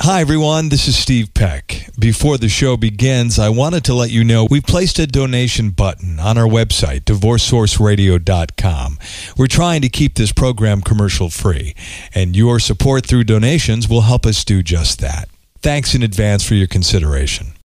Hi, everyone. This is Steve Peck. Before the show begins, I wanted to let you know we placed a donation button on our website, divorcesourceradio.com. We're trying to keep this program commercial free, and your support through donations will help us do just that. Thanks in advance for your consideration.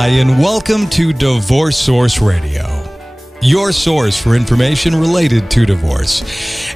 Hi, and welcome to Divorce Source Radio, your source for information related to divorce.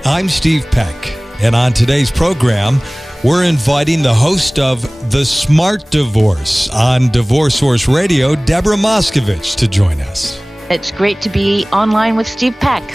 I'm Steve Peck, and on today's program, we're inviting the host of The Smart Divorce on Divorce Source Radio, Deborah Moskovitch, to join us. It's great to be online with Steve Peck.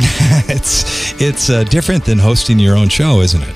it's it's uh, different than hosting your own show, isn't it?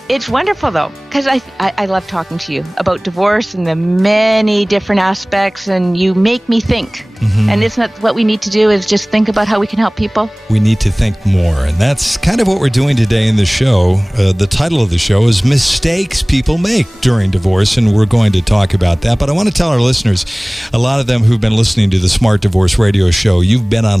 It's wonderful though, because I, I, I love talking to you about divorce and the many different aspects, and you make me think. Mm-hmm. And isn't that what we need to do? Is just think about how we can help people. We need to think more, and that's kind of what we're doing today in the show. Uh, the title of the show is "Mistakes People Make During Divorce," and we're going to talk about that. But I want to tell our listeners, a lot of them who've been listening to the Smart Divorce Radio Show, you've been on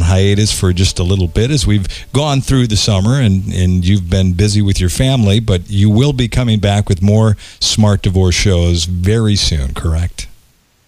hiatus for just a little bit as we've gone through the summer, and and you've been busy with your family, but you will be coming back with more Smart Divorce shows very soon. Correct?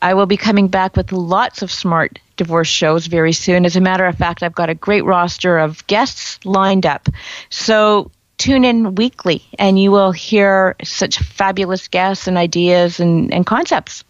I will be coming back with lots of smart divorce shows very soon. As a matter of fact, I've got a great roster of guests lined up. So tune in weekly and you will hear such fabulous guests and ideas and, and concepts.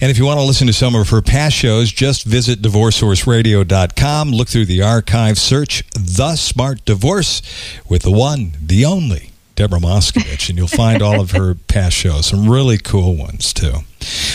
And if you want to listen to some of her past shows, just visit divorcesourceradio.com, look through the archive, search The Smart Divorce with the one, the only Deborah Moskovitch, and you'll find all of her past shows, some really cool ones too.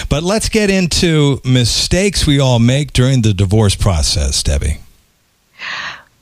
But let's get into mistakes we all make during the divorce process, Debbie.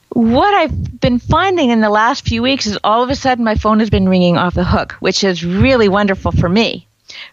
What I've been finding in the last few weeks is all of a sudden my phone has been ringing off the hook, which is really wonderful for me.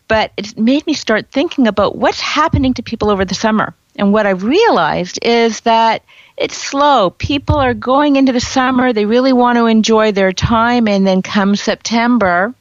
But it made me start thinking about what's happening to people over the summer. And what I've realized is that it's slow. People are going into the summer, they really want to enjoy their time, and then come September,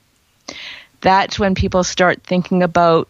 that's when people start thinking about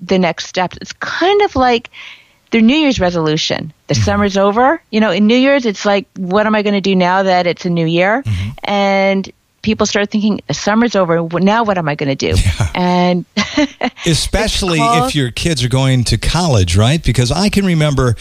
the next steps. It's kind of like their New Year's resolution. The mm-hmm. summer's over. You know, in New Year's, it's like, what am I going to do now that it's a new year? Mm-hmm. And people start thinking the summer's over now what am i going to do yeah. and especially if your kids are going to college right because i can remember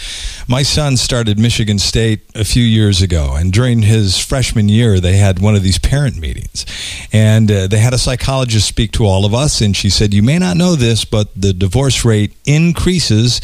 my son started michigan state a few years ago and during his freshman year they had one of these parent meetings and uh, they had a psychologist speak to all of us and she said you may not know this but the divorce rate increases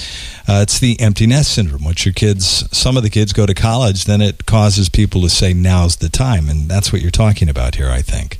uh, it's the empty nest syndrome. Once your kids, some of the kids go to college, then it causes people to say, now's the time. And that's what you're talking about here, I think.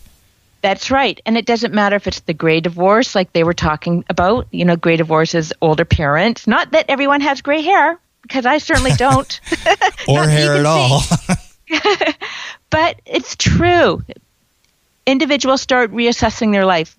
That's right. And it doesn't matter if it's the gray divorce, like they were talking about. You know, gray divorce is older parents. Not that everyone has gray hair, because I certainly don't. or hair at all. but it's true. Individuals start reassessing their life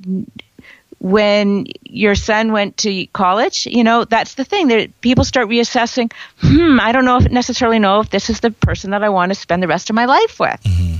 when your son went to college, you know, that's the thing. That people start reassessing, hmm, I don't know if necessarily know if this is the person that I want to spend the rest of my life with. Mm-hmm.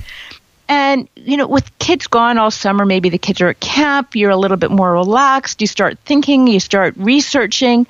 And, you know, with kids gone all summer, maybe the kids are at camp, you're a little bit more relaxed, you start thinking, you start researching.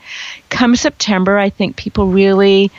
Come September, I think people really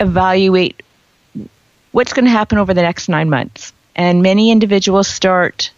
evaluate what's going to happen over the next nine months. And many individuals start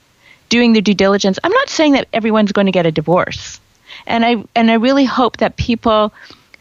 doing their due diligence. I'm not saying that everyone's going to get a divorce. And I and I really hope that people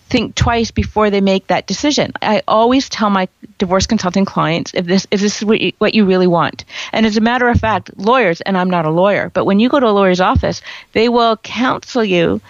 think twice before they make that decision. I always tell my divorce consulting clients if this is this what you, what you really want. And as a matter of fact, lawyers and I'm not a lawyer, but when you go to a lawyer's office, they will counsel you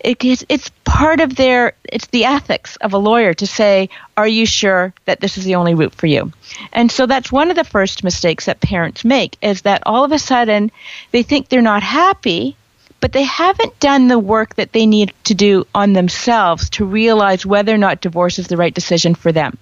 it, it's, it's part of their it's the ethics of a lawyer to say are you sure that this is the only route for you and so that's one of the first mistakes that parents make is that all of a sudden they think they're not happy but they haven't done the work that they need to do on themselves to realize whether or not divorce is the right decision for them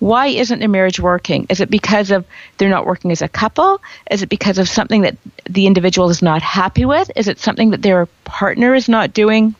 why isn't their marriage working? Is it because of they're not working as a couple? Is it because of something that the individual is not happy with? Is it something that their partner is not doing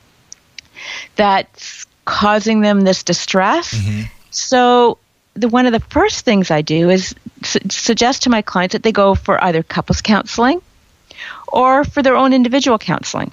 that's causing them this distress. Mm-hmm. So, the, one of the first things I do is su- suggest to my clients that they go for either couples counseling or for their own individual counseling.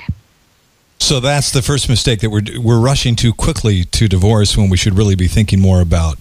So that's the first mistake that we're we're rushing too quickly to divorce when we should really be thinking more about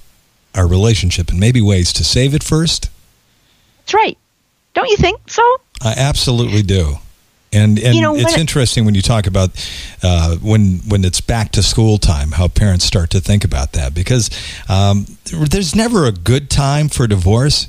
our relationship and maybe ways to save it first. That's right. Don't you think so? I absolutely do. And and you know, it's interesting when you talk about uh, when when it's back to school time, how parents start to think about that because um, there's never a good time for divorce.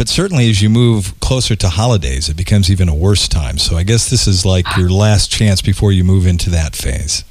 But certainly, as you move closer to holidays, it becomes even a worse time. So I guess this is like your last chance before you move into that phase.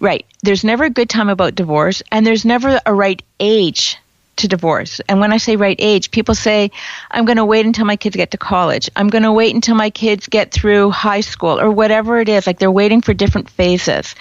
Right. There's never a good time about divorce, and there's never a right age to divorce. And when I say right age, people say, I'm going to wait until my kids get to college. I'm going to wait until my kids get through high school or whatever it is. Like they're waiting for different phases.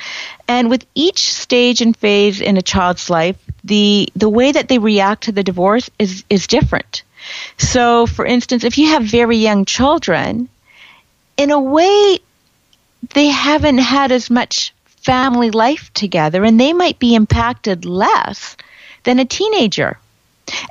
And with each stage and phase in a child's life, the, the way that they react to the divorce is, is different. So, for instance, if you have very young children, in a way, they haven't had as much family life together and they might be impacted less than a teenager.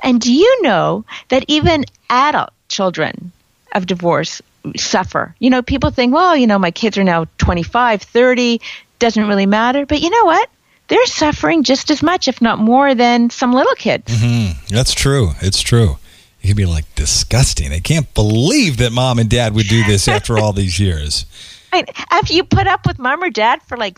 And do you know that even adult children of divorce suffer? You know, people think, well, you know, my kids are now 25, 30, doesn't really matter. But you know what? They're suffering just as much, if not more, than some little kids. Mm-hmm. That's true. It's true. Can be like, disgusting. I can't believe that mom and dad would do this after all these years. Right. After you put up with mom or dad for like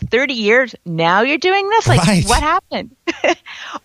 30 years, now you're doing this? Like, right. what happened?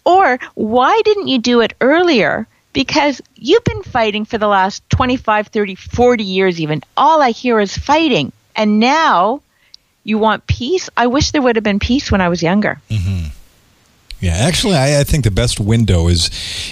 or why didn't you do it earlier? Because you've been fighting for the last 25, 30, 40 years, even. All I hear is fighting. And now you want peace? I wish there would have been peace when I was younger. Mm-hmm. Yeah, actually, I, I think the best window is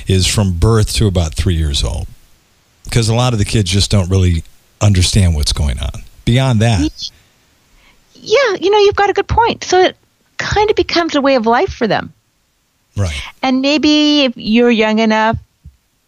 is from birth to about three years old, because a lot of the kids just don't really understand what's going on beyond that. Yeah, you know, you've got a good point. So it kind of becomes a way of life for them. Right. And maybe if you're young enough,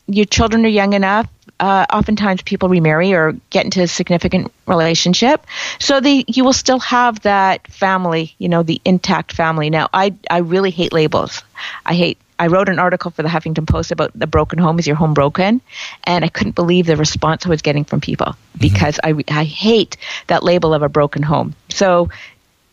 your children are young enough, uh, oftentimes people remarry or get into a significant relationship. So the, you will still have that family, you know, the intact family. Now, I, I really hate labels. I hate I wrote an article for the Huffington Post about the broken home. Is your home broken? And I couldn't believe the response I was getting from people mm-hmm. because mm-hmm. I, I hate that label of a broken home. So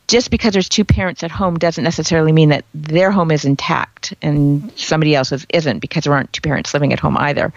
just because there's two parents at home doesn't necessarily mean that their home is intact and somebody else's isn't because there aren't two parents living at home either.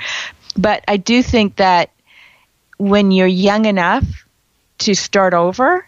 But I do think that when you're young enough to start over,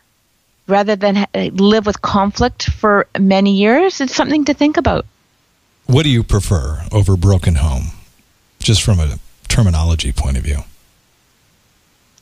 rather than live with conflict for many years, it's something to think about. What do you prefer over broken home, just from a terminology point of view?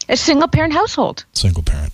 A single parent household. Single parent.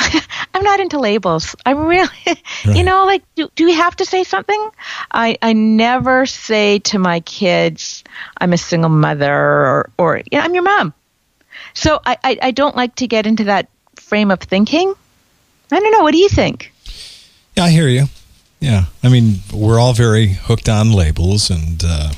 I'm not into labels. I'm really, right. you know, like, do, do we have to say something? I, I never say to my kids, I'm a single mother or, or yeah, I'm your mom. So I, I, I don't like to get into that frame of thinking. I don't know. What do you think? Yeah, I hear you. Yeah, I mean, we're all very hooked on labels and uh,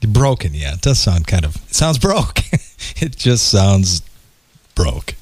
broken. Yeah, it does sound kind of. It sounds broke. it just sounds broke.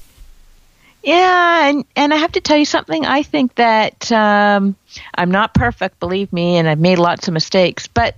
Yeah, and and I have to tell you something. I think that um, I'm not perfect, believe me, and I've made lots of mistakes. But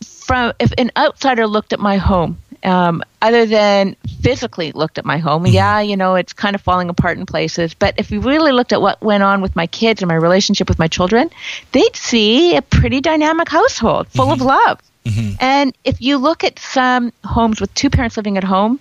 from if an outsider looked at my home um, other than physically looked at my home. Yeah, you know, it's kind of falling apart in places. But if you really looked at what went on with my kids and my relationship with my children, they'd see a pretty dynamic household full mm-hmm. of love. Mm-hmm. And if you look at some homes with two parents living at home,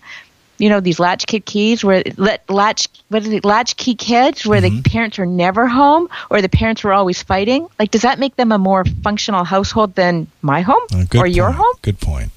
you know these latchkey keys where latch what is it latchkey kids where mm-hmm. the parents are never home or the parents were always fighting like does that make them a more functional household than my home uh, or point. your home good point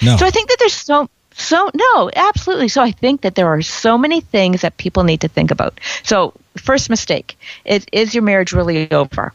no. So I think that there's so so no, absolutely. So I think that there are so many things that people need to think about. So first mistake is is your marriage really over?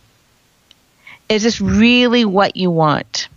Is this really what you want?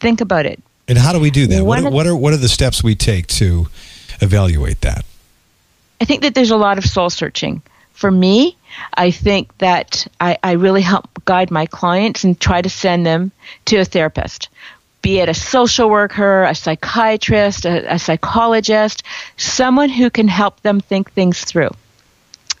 Think about it. And how do we do that? What what are what are the steps we take to evaluate that? I think that there's a lot of soul searching. For me, I think that I, I really help guide my clients and try to send them to a therapist be it a social worker, a psychiatrist, a, a psychologist, someone who can help them think things through.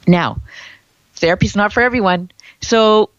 Now, therapy is not for everyone. So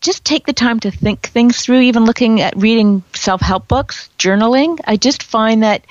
just take the time to think things through, even looking at reading self help books, journaling. I just find that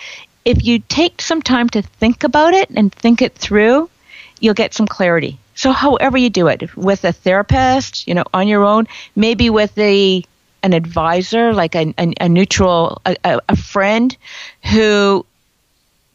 if you take some time to think about it and think it through, you'll get some clarity. So, however you do it, with a therapist, you know, on your own, maybe with a an advisor, like a, a, a neutral, a, a friend who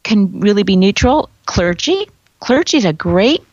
can really be neutral. Clergy, clergy is a great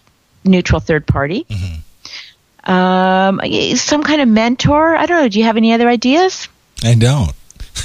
neutral third party. Mm-hmm. Um, some kind of mentor. I don't know. Do you have any other ideas? I don't.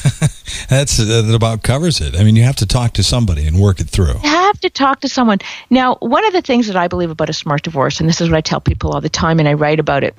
That's that about covers it. I mean, you have to talk to somebody and work it through. You have to talk to someone. Now, one of the things that I believe about a smart divorce, and this is what I tell people all the time, and I write about it,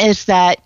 is that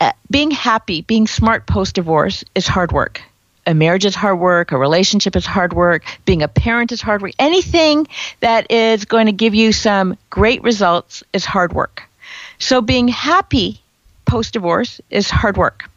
uh, being happy, being smart post divorce is hard work. A marriage is hard work, a relationship is hard work, being a parent is hard work. Anything that is going to give you some great results is hard work. So being happy post divorce is hard work.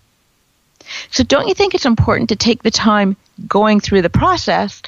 So don't you think it's important to take the time going through the process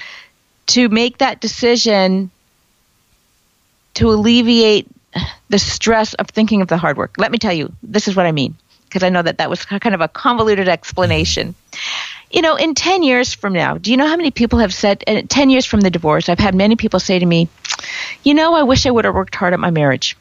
to make that decision to alleviate the stress of thinking of the hard work? Let me tell you, this is what I mean because I know that that was kind of a convoluted explanation. You know, in 10 years from now, do you know how many people have said, uh, 10 years from the divorce, I've had many people say to me, you know, I wish I would have worked hard at my marriage.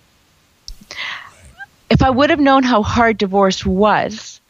If I would have known how hard divorce was,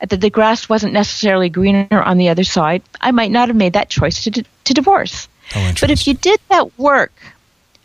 that the grass wasn't necessarily greener on the other side, I might not have made that choice to, to divorce. Oh, but if you did that work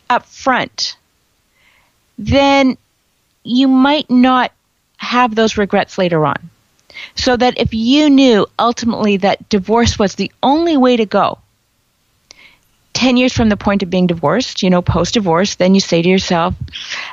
up front, then you might not have those regrets later on. So that if you knew ultimately that divorce was the only way to go, 10 years from the point of being divorced, you know, post divorce, then you say to yourself,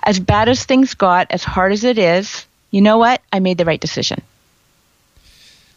as bad as things got, as hard as it is, you know what? I made the right decision.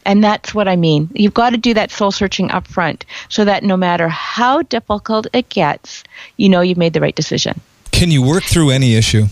And that's what I mean. You've got to do that soul searching up front so that no matter how difficult it gets, you know you've made the right decision. Can you work through any issue?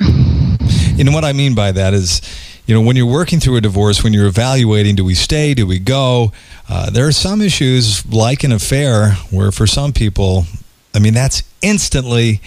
you know what I mean by that is, you know, when you're working through a divorce, when you're evaluating, do we stay, do we go? Uh, there are some issues like an affair where for some people, I mean, that's instantly,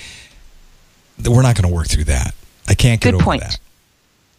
we're not going to work through that. I can't get Good over point. that.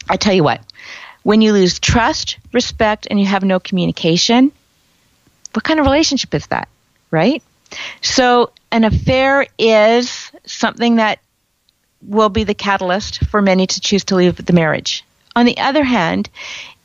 I tell you what, when you lose trust, respect, and you have no communication, what kind of relationship is that, right? So, an affair is something that will be the catalyst for many to choose to leave the marriage. On the other hand,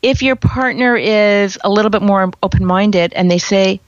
if your partner is a little bit more open minded and they say,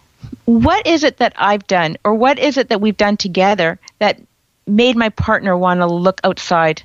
What is it that I've done, or what is it that we've done together that made my partner want to look outside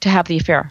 to have the affair?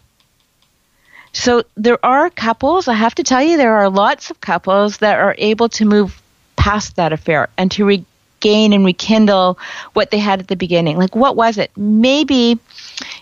So there are couples, I have to tell you, there are lots of couples that are able to move past that affair and to regain and rekindle what they had at the beginning. Like, what was it? Maybe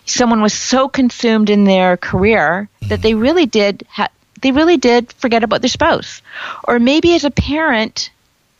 someone was so consumed in their career that they really did ha- they really did forget about their spouse. Or maybe as a parent,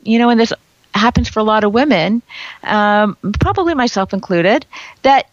you know, and this happens for a lot of women, um, probably myself included, that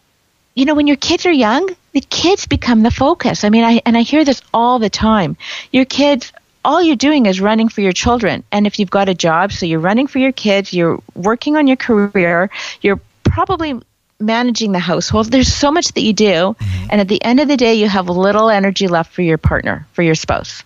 you know when your kids are young, the kids become the focus. I mean, I and I hear this all the time. Your kids all you're doing is running for your children. And if you've got a job, so you're running for your kids, you're working on your career, you're probably managing the household. There's so much that you do. Mm-hmm. And at the end of the day, you have little energy left for your partner, for your spouse.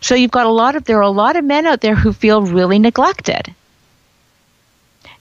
So you've got a lot of, there are a lot of men out there who feel really neglected.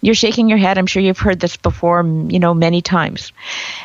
You're shaking your head. I'm sure you've heard this before, you know, many times.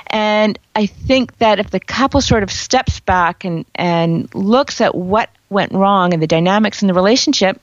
And I think that if the couple sort of steps back and, and looks at what went wrong and the dynamics in the relationship,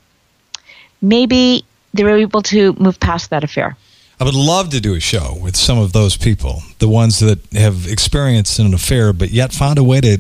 maybe they're able to move past that affair. I would love to do a show with some of those people, the ones that have experienced an affair but yet found a way to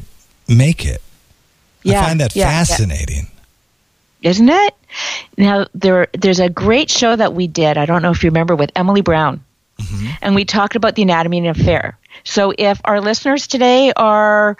make it. Yeah, I find that yeah, fascinating. Yeah. Isn't it? Now there there's a great show that we did. I don't know if you remember with Emily Brown. Mm-hmm. And we talked about the anatomy of an affair. So if our listeners today are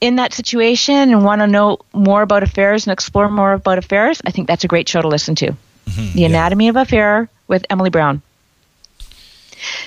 in that situation and want to know more about affairs and explore more about affairs, I think that's a great show to listen to. Mm-hmm, the Anatomy yeah. of Affair with Emily Brown.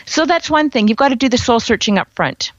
So that's one thing. You've got to do the soul searching up front.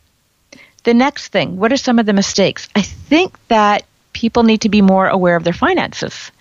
The next thing, what are some of the mistakes? I think that people need to be more aware of their finances.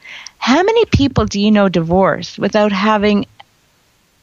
How many people do you know divorce without having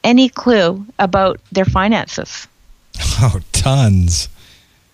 any clue about their finances? Oh, tons.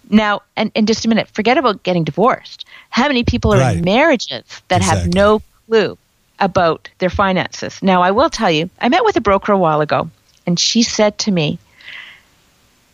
Now, and in just a minute, forget about getting divorced. How many people are right. in marriages that exactly. have no clue about their finances. Now, I will tell you, I met with a broker a while ago, and she said to me,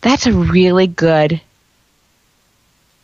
"That's a really good.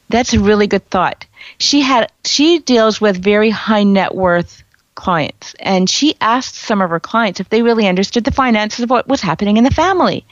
That's a really good thought." She had she deals with very high net worth clients, and she asked some of her clients if they really understood the finances of what was happening in the family,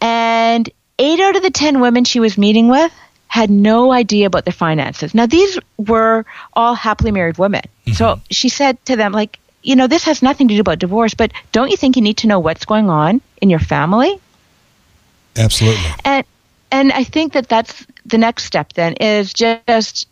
and eight out of the ten women she was meeting with had no idea about their finances. Now, these were all happily married women. Mm-hmm. So she said to them, like, you know, this has nothing to do about divorce, but don't you think you need to know what's going on in your family? Absolutely. And and I think that that's the next step. Then is just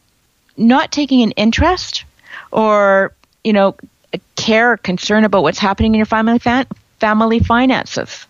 not taking an interest or you know care or concern about what's happening in your family family finances.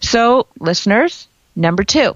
So, listeners, number two,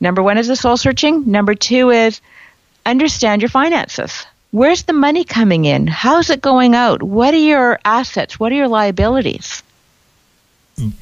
Number one is the soul searching. Number two is understand your finances. Where's the money coming in? How's it going out? What are your assets? What are your liabilities?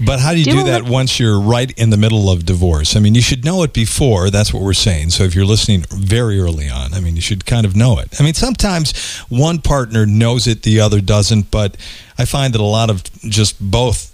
But how do you do, do that once you're right in the middle of divorce? I mean, you should know it before. That's what we're saying. So if you're listening very early on, I mean, you should kind of know it. I mean, sometimes one partner knows it, the other doesn't. But I find that a lot of just both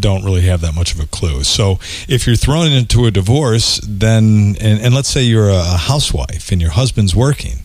don't really have that much of a clue. So if you're thrown into a divorce, then and, and let's say you're a housewife and your husband's working,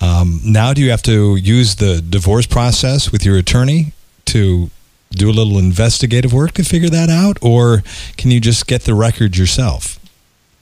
um, now do you have to use the divorce process with your attorney to do a little investigative work to figure that out, or can you just get the record yourself?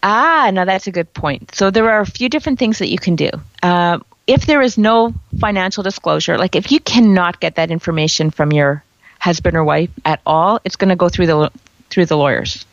Ah, now that's a good point. So there are a few different things that you can do. Uh, if there is no financial disclosure, like if you cannot get that information from your husband or wife at all, it's going to go through the through the lawyers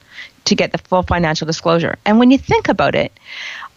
to get the full financial disclosure. And when you think about it,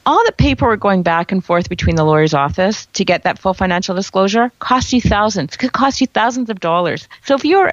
all the paperwork going back and forth between the lawyer's office to get that full financial disclosure costs you thousands. Could cost you thousands of dollars. So if you're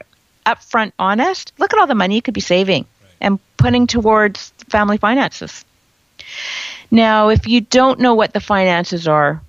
upfront honest, look at all the money you could be saving right. and putting towards family finances. Now, if you don't know what the finances are,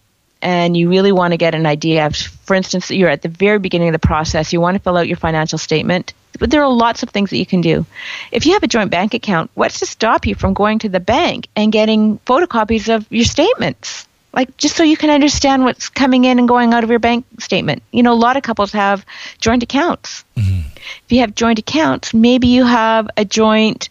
and you really want to get an idea of, for instance, you're at the very beginning of the process, you want to fill out your financial statement, but there are lots of things that you can do. If you have a joint bank account, what's to stop you from going to the bank and getting photocopies of your statements? Like just so you can understand what's coming in and going out of your bank statement. You know, a lot of couples have joint accounts. Mm-hmm. If you have joint accounts, maybe you have a joint,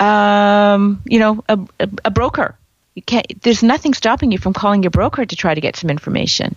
um, you know, a, a, a broker you can't, there's nothing stopping you from calling your broker to try to get some information.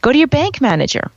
Go to your bank manager.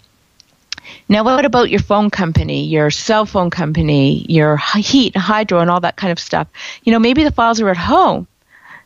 Now, what about your phone company, your cell phone company, your heat, hydro, and all that kind of stuff? You know, maybe the files are at home,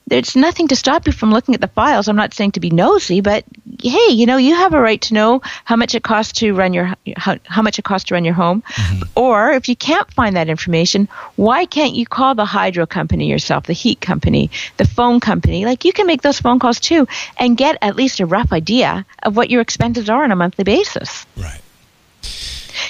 there's nothing to stop you from looking at the files. I'm not saying to be nosy, but hey, you know, you have a right to know how much it costs to run your how, how much it costs to run your home. Mm-hmm. Or if you can't find that information, why can't you call the hydro company yourself, the heat company, the phone company? Like you can make those phone calls too and get at least a rough idea of what your expenses are on a monthly basis. Right.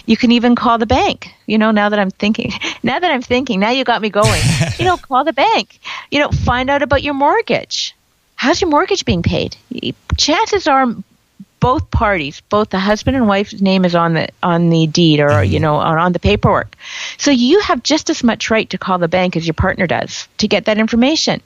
You can even call the bank. You know, now that I'm thinking, now that I'm thinking, now you got me going. you know, call the bank. You know, find out about your mortgage. How's your mortgage being paid? Chances are both parties, both the husband and wife's name is on the on the deed or mm-hmm. you know on, on the paperwork. So you have just as much right to call the bank as your partner does to get that information.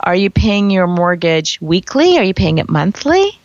Are you paying your mortgage weekly? Are you paying it monthly?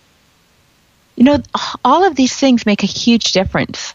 You know, all of these things make a huge difference.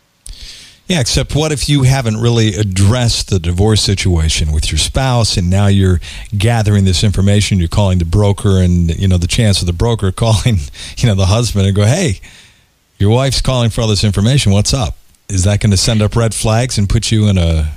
Yeah, except what if you haven't really addressed the divorce situation with your spouse and now you're gathering this information, you're calling the broker and you know the chance of the broker calling, you know, the husband and go, "Hey, your wife's calling for all this information. What's up?" Is that going to send up red flags and put you in a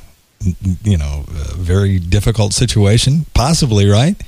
you know, a very difficult situation? Possibly, right?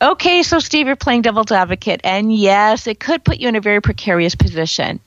Okay, so Steve, you're playing devil's advocate, and yes, it could put you in a very precarious position.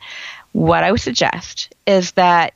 What I would suggest is that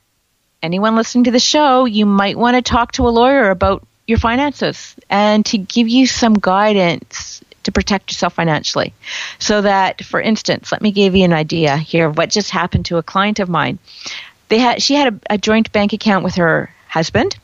anyone listening to the show, you might want to talk to a lawyer about your finances and to give you some guidance to protect yourself financially. So that, for instance, let me give you an idea here of what just happened to a client of mine. They had she had a, a joint bank account with her husband.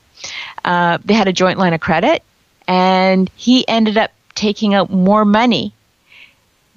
Uh, they had a joint line of credit, and he ended up taking out more money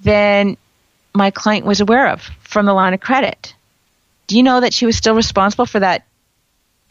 than my client was aware of from the line of credit. Do you know that she was still responsible for that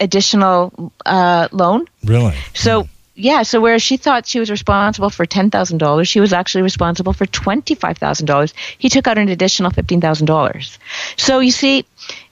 additional uh, loan. Really? So yeah, so whereas she thought she was responsible for $10,000, she was actually responsible for $25,000. He took out an additional $15,000. So you see,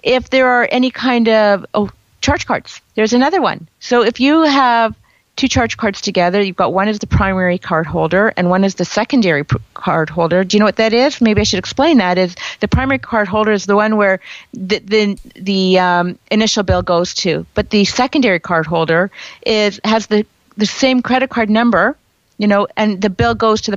if there are any kind of, oh, charge cards, there's another one. So if you have two charge cards together. You've got one is the primary card holder and one is the secondary pr- card holder. Do you know what that is? Maybe I should explain that. Is the primary card holder is the one where the the, the um, initial bill goes to, but the secondary card holder is has the the same credit card number you know, and the bill goes to the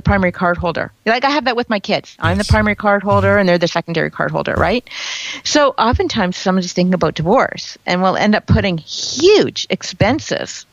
primary card holder. Like I have that with my kids. I'm the primary card holder and they're the secondary card holder, right? So oftentimes somebody's thinking about divorce and will end up putting huge expenses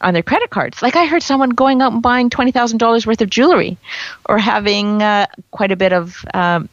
on their credit cards. Like I heard someone going out and buying twenty thousand dollars worth of jewelry, or having uh, quite a bit of um,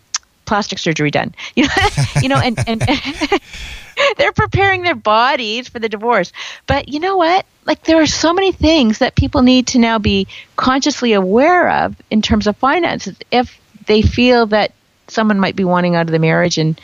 plastic surgery done. You know, you know, and and they're preparing their bodies for the divorce. But you know what? Like there are so many things that people need to now be consciously aware of in terms of finances if they feel that someone might be wanting out of the marriage and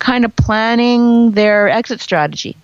kind of planning their exit strategy.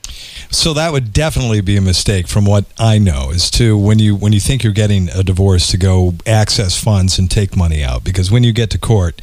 So that would definitely be a mistake from what I know is to when you when you think you're getting a divorce to go access funds and take money out because when you get to court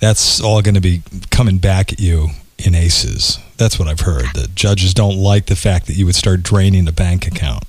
that's all going to be coming back at you in aces. That's what I've heard. The judges don't like the fact that you would start draining a bank account.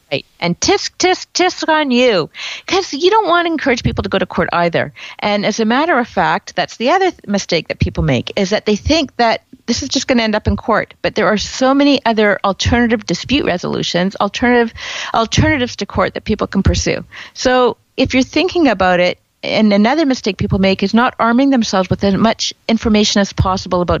Right. And tisk, tisk, tisk on you. Because you don't want to encourage people to go to court either. And as a matter of fact, that's the other mistake that people make is that they think that this is just going to end up in court. But there are so many other alternative dispute resolutions, alternative alternatives to court that people can pursue. So if you're thinking about it, and another mistake people make is not arming themselves with as much information as possible about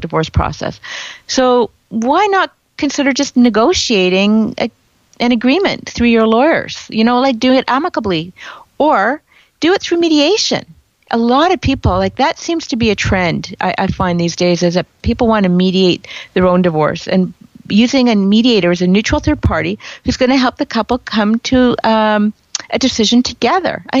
divorce process. So why not consider just negotiating a, an agreement through your lawyers? You know, like do it amicably, or do it through mediation a lot of people like that seems to be a trend I, I find these days is that people want to mediate their own divorce and using a mediator as a neutral third party who's going to help the couple come to um, a decision together. I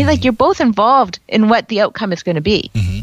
mm-hmm. like you're both involved in what the outcome is going to be. Mm-hmm.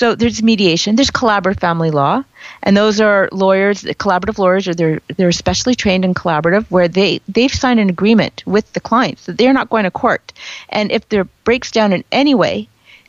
So there's mediation, there's collaborative family law, and those are lawyers, collaborative lawyers, or they're they're especially trained in collaborative, where they they've signed an agreement with the clients that they're not going to court, and if there breaks down in any way,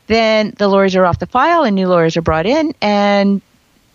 then the lawyers are off the file and new lawyers are brought in and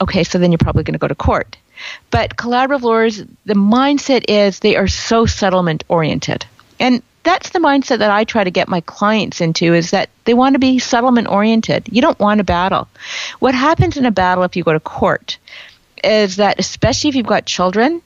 okay so then you're probably going to go to court. But collaborative lawyers the mindset is they are so settlement oriented and that's the mindset that I try to get my clients into is that they want to be settlement oriented. You don't want a battle. What happens in a battle if you go to court is that especially if you've got children,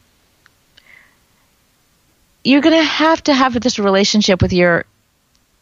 you're going to have to have this relationship with your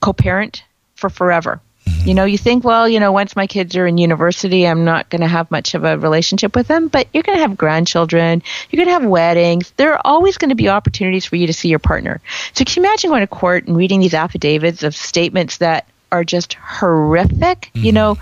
co-parent for forever. You know, you think, well, you know, once my kids are in university, I'm not going to have much of a relationship with them, but you're going to have grandchildren, you're going to have weddings. There are always going to be opportunities for you to see your partner. So can you imagine going to court and reading these affidavits of statements that are just horrific? Mm-hmm. You know,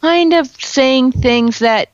kind of saying things that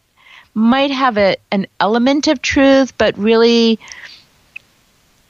might have a, an element of truth, but really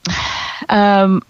um,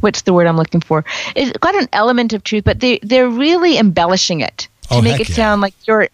what's the word I'm looking for? It's got an element of truth, but they they're really embellishing it to oh, make it yeah. sound like you're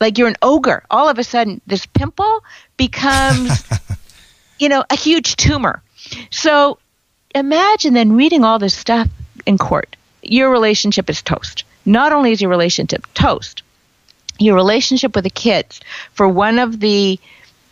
like you're an ogre. All of a sudden, this pimple becomes, you know, a huge tumor. So imagine then reading all this stuff in court. Your relationship is toast. Not only is your relationship toast, your relationship with the kids for one of the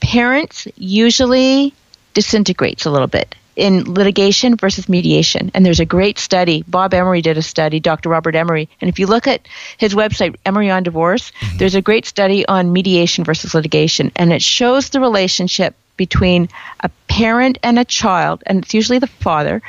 parents usually disintegrates a little bit in litigation versus mediation. And there's a great study. Bob Emery did a study, Dr. Robert Emery. And if you look at his website, Emery on Divorce, mm-hmm. there's a great study on mediation versus litigation. And it shows the relationship between a parent and a child, and it's usually the father.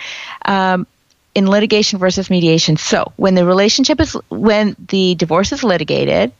Um, in litigation versus mediation. So, when the relationship is, when the divorce is litigated,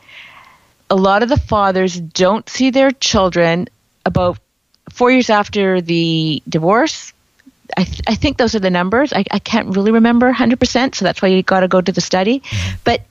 a lot of the fathers don't see their children about four years after the divorce I, th- I think those are the numbers. I, I can't really remember 100%, so that's why you got to go to the study. Mm-hmm. But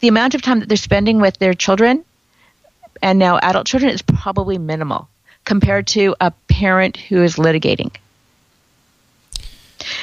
the amount of time that they're spending with their children and now adult children is probably minimal compared to a parent who is litigating.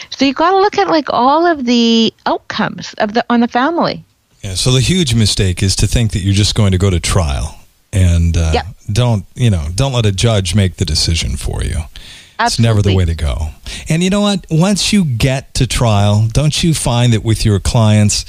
So you got to look at like all of the outcomes of the on the family. Yeah. So the huge mistake is to think that you're just going to go to trial and uh, yep. don't you know don't let a judge make the decision for you. It's never the way to go. And you know what? Once you get to trial, don't you find that with your clients,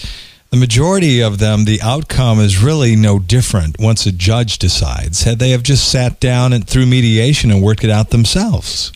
the majority of them, the outcome is really no different once a judge decides. Had they have just sat down and through mediation and worked it out themselves.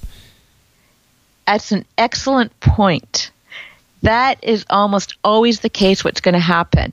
That's an excellent point. That is almost always the case what's going to happen.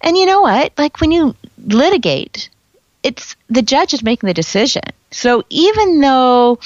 And you know what? Like when you litigate, it's the judge is making the decision. So even though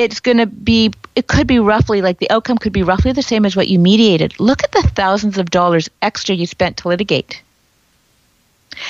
it's going to be it could be roughly like the outcome could be roughly the same as what you mediated. Look at the thousands of dollars extra you spent to litigate.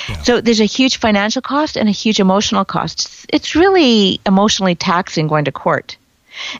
Yeah. so there's a huge financial cost and a huge emotional cost. It's really emotionally taxing going to court.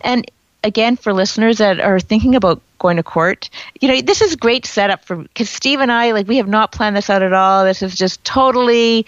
And again for listeners that are thinking about going to court you know this is great setup for because steve and i like we have not planned this out at all. This is just totally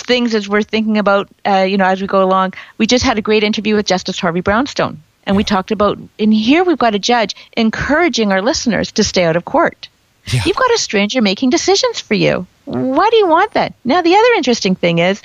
things as we're thinking about, uh, you know, as we go along. We just had a great interview with Justice Harvey Brownstone, and we talked about, and here we've got a judge encouraging our listeners to stay out of court. Yeah. You've got a stranger making decisions for you. Why do you want that? Now, the other interesting thing is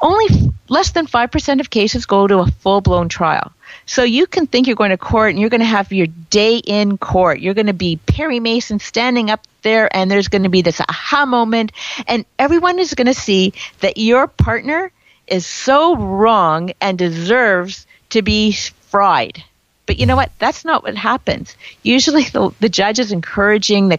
only less than 5% of cases go to a full blown trial. So you can think you're going to court and you're going to have your day in court. You're going to be Perry Mason standing up there and there's going to be this aha moment and everyone is going to see that your partner is so wrong and deserves to be fried. But you know what? That's not what happens. Usually the, the judge is encouraging the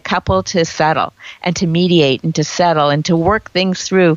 couple to settle and to mediate and to settle and to work things through.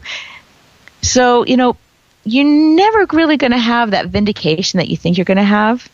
So, you know, you're never really going to have that vindication that you think you're going to have.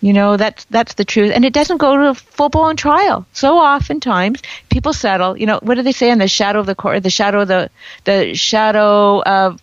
You know, that's that's the truth. And it doesn't go to a full blown trial. So oftentimes people settle, you know, what do they say in the shadow of the court the shadow of the the shadow of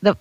the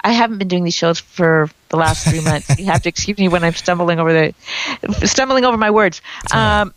I haven't been doing these shows for the last three months. you have to excuse me when I'm stumbling over the stumbling over my words. Um,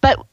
but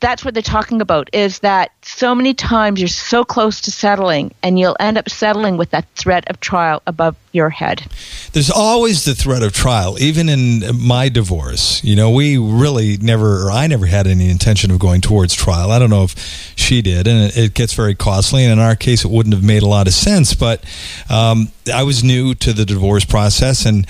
that's what they're talking about is that so many times you're so close to settling and you'll end up settling with that threat of trial above your head. There's always the threat of trial, even in my divorce. You know, we really never, or I never had any intention of going towards trial. I don't know if she did, and it, gets very costly. And in our case, it wouldn't have made a lot of sense. But um, I was new to the divorce process, and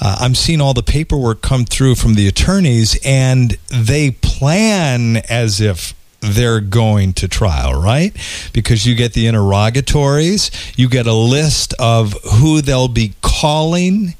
uh, I'm seeing all the paperwork come through from the attorneys, and they plan as if they're going to trial, right? Because you get the interrogatories, you get a list of who they'll be calling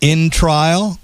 in trial.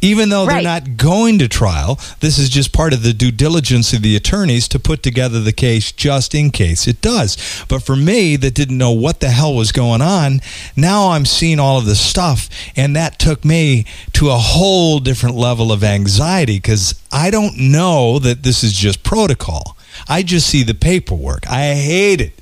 Even though they're not going to trial, this is just part of the due diligence of the attorneys to put together the case just in case it does. But for me, that didn't know what the hell was going on, now I'm seeing all of this stuff, and that took me to a whole different level of anxiety because I don't know that this is just protocol. I just see the paperwork. I hate it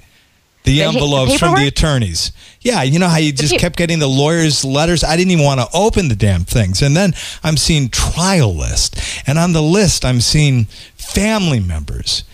the, envelopes the from the attorneys. Yeah, you know how you just kept getting the lawyers' letters. I didn't even want to open the damn things. And then I'm seeing trial list, and on the list I'm seeing family members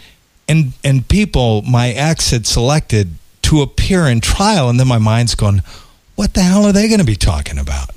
and and people my ex had selected to appear in trial. And then my mind's going, what the hell are they going to be talking about?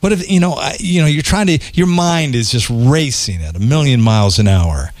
What if you know? I, you know, you're trying to. Your mind is just racing at a million miles an hour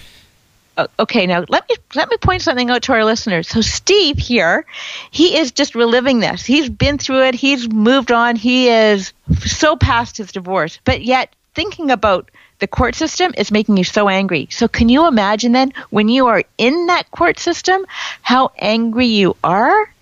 Uh, okay, now let me let me point something out to our listeners. So Steve here, he is just reliving this. He's been through it. He's moved on. He is so past his divorce, but yet thinking about the court system is making you so angry. So can you imagine then when you are in that court system how angry you are?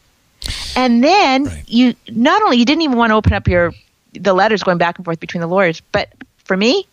And then right. you not only you didn't even want to open up your the letters going back and forth between the lawyers, but for me,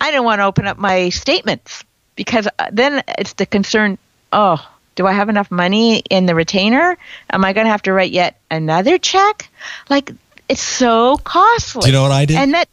I didn't want to open up my statements because uh, then it's the concern oh, do I have enough money in the retainer? Am I going to have to write yet another check? Like, it's so costly. Do you know what I did? And that,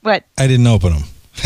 what? I didn't open them.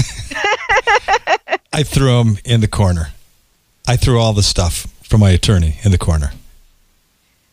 I threw them in the corner. I threw all the stuff from my attorney in the corner.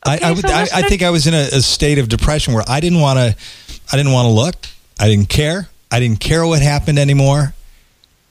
Okay, I, I, so I, I, think I was in a, a state of depression where I didn't want to. I didn't want to look. I didn't care. I didn't care what happened anymore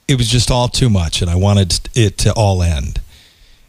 it was just all too much, and I wanted it to all end.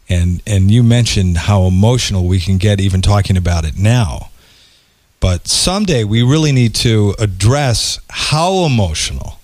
And and you mentioned how emotional we can get even talking about it now. But someday we really need to address how emotional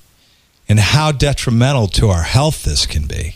and how detrimental to our health this can be.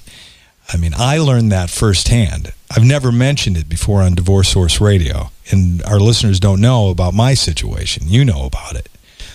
I mean, I learned that firsthand. I've never mentioned it before on Divorce Source Radio, and our listeners don't know about my situation. You know about it.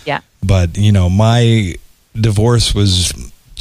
Yeah. but you know, my divorce was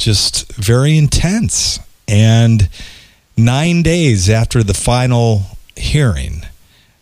just very intense. And nine days after the final hearing,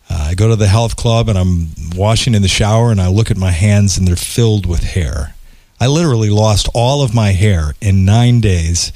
uh, I go to the health club and I'm washing in the shower and I look at my hands and they're filled with hair. I literally lost all of my hair in nine days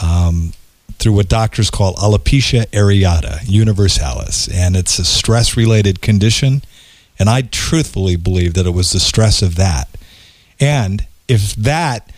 um, through what doctors call alopecia areata universalis. And it's a stress related condition. And I truthfully believe that it was the stress of that. And if that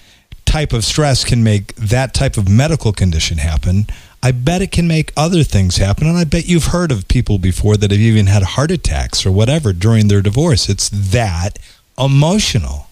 type of stress can make that type of medical condition happen, I bet it can make other things happen. And I bet you've heard of people before that have even had heart attacks or whatever during their divorce. It's that emotional.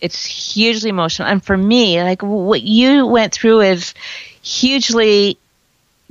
It's hugely emotional. And for me, like what you went through is hugely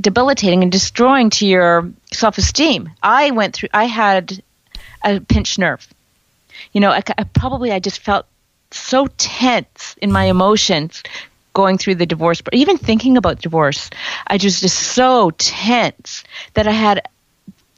debilitating and destroying to your self esteem. I went through, I had a pinched nerve. You know, I, I probably I just felt so tense in my emotions going through the divorce, but even thinking about divorce, I just just so tense that I had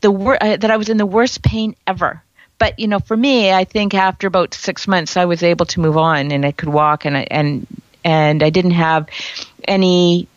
the wor- that I was in the worst pain ever. But you know, for me, I think after about six months, I was able to move on and I could walk and I, and and I didn't have any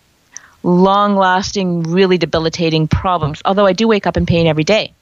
long-lasting, really debilitating problems. Although I do wake up in pain every day,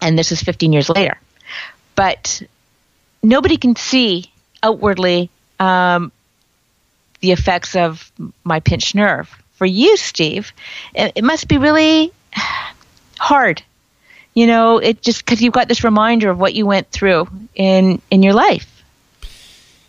and this is 15 years later. But nobody can see outwardly um, the effects of my pinched nerve. For you, Steve, it, it must be really hard. You know, it just because you've got this reminder of what you went through in in your life.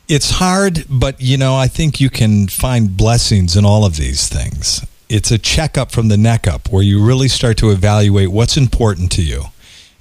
It's hard, but you know, I think you can find blessings in all of these things. It's a checkup from the neck up where you really start to evaluate what's important to you.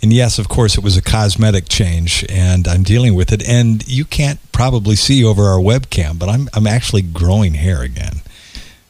And yes, of course, it was a cosmetic change, and I'm dealing with it. And you can't probably see over our webcam, but I'm I'm actually growing hair again.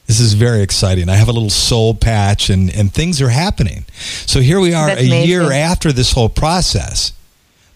This is very exciting. I have a little soul patch, and and things are happening. So here we are, That's a amazing. year after this whole process.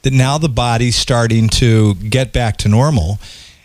That now the body's starting to get back to normal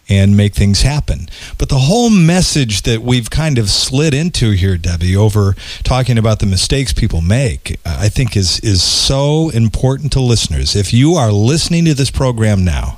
and make things happen. But the whole message that we've kind of slid into here, Debbie, over talking about the mistakes people make, I think is is so important to listeners. If you are listening to this program now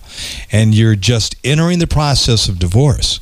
and you're just entering the process of divorce,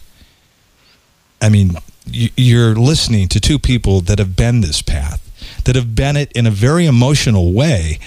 I mean, you- you're listening to two people that have been this path, that have been it in a very emotional way.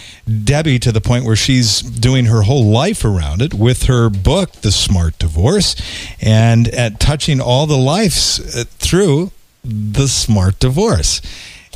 Debbie, to the point where she's doing her whole life around it with her book, The Smart Divorce, and at touching all the lives uh, through the smart divorce.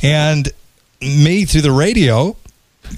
And me through the radio,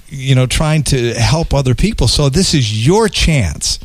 you know, trying to help other people. So this is your chance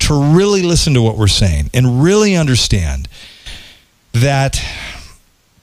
to really listen to what we're saying and really understand that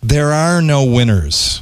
there are no winners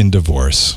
in divorce.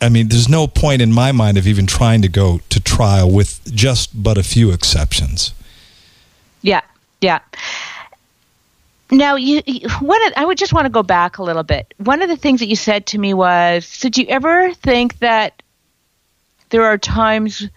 I mean, there's no point in my mind of even trying to go to trial with just but a few exceptions. Yeah, yeah. Now, you, you one of, I would just want to go back a little bit. One of the things that you said to me was, did you ever think that there are times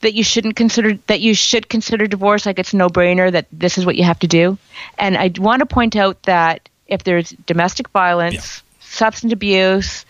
that you shouldn't consider that you should consider divorce like it's no brainer that this is what you have to do? And I want to point out that if there's domestic violence, substance abuse,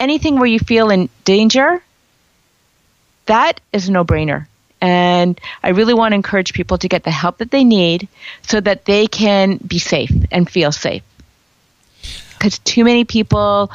anything where you feel in danger, that is a no brainer. And I really want to encourage people to get the help that they need so that they can be safe and feel safe. Because too many people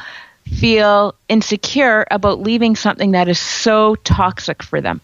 feel insecure about leaving something that is so toxic for them.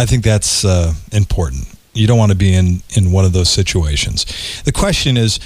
I think that's uh, important. You don't want to be in, in one of those situations. The question is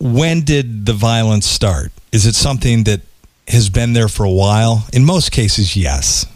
when did the violence start? Is it something that has been there for a while? In most cases, yes.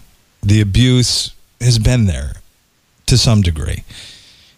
The abuse has been there to some degree.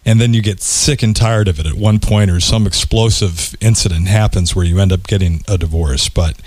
And then you get sick and tired of it at one point, or some explosive incident happens where you end up getting a divorce. But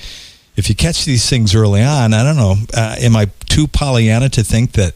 if you catch these things early on, I don't know. Uh, am I too Pollyanna to think that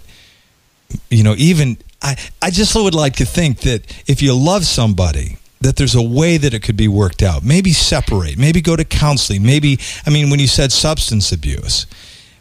you know, even I, I just would like to think that if you love somebody, that there's a way that it could be worked out. Maybe separate, maybe go to counseling. Maybe, I mean, when you said substance abuse,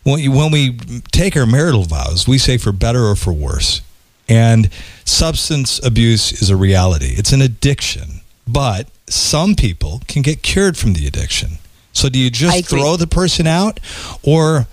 when, you, when we take our marital vows, we say for better or for worse. And substance abuse is a reality, it's an addiction. But some people can get cured from the addiction. So do you just throw the person out? Or,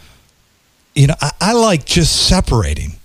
you know, I, I like just separating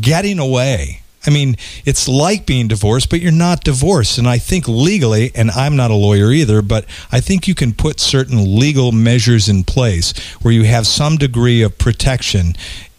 getting away. I mean, it's like being divorced, but you're not divorced. And I think legally, and I'm not a lawyer either, but I think you can put certain legal measures in place where you have some degree of protection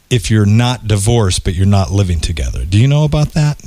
if you're not divorced, but you're not living together. Do you know about that?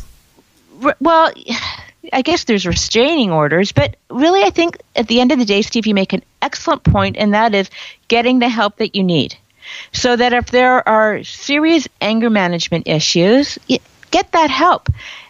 Well, I guess there's restraining orders, but really, I think at the end of the day, Steve, you make an excellent point, and that is getting the help that you need. So that if there are serious anger management issues, get that help.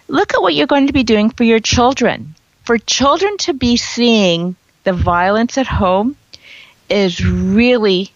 Look at what you're going to be doing for your children. For children to be seeing the violence at home is really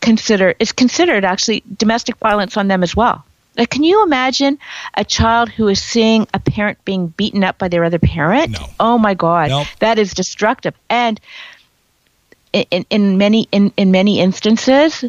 consider it's considered actually domestic violence on them as well. Like, can you imagine a child who is seeing a parent being beaten up by their other parent? No. Oh my God, nope. that is destructive. And in, in many in, in many instances,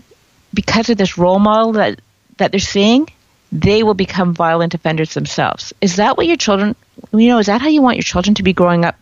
because of this role model that that they're seeing, they will become violent offenders themselves. Is that what your children? You know, is that how you want your children to be growing up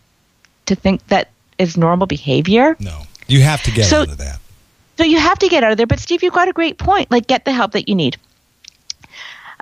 to think that is normal behavior? No, you have to get so, out of that. So you have to get out of there. But Steve, you've got a great point. Like, get the help that you need.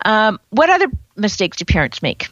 Um, what other mistakes do parents make?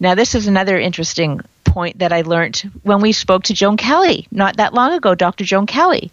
Now, this is another interesting point that I learned when we spoke to Joan Kelly not that long ago, Dr. Joan Kelly.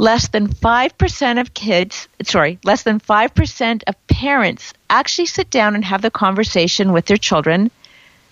Less than 5% of kids, sorry, less than 5% of parents actually sit down and have the conversation with their children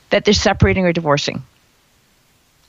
that they're separating or divorcing.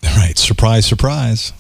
Right. Surprise, surprise.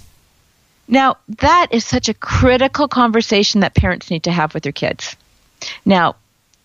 Now, that is such a critical conversation that parents need to have with their kids. Now,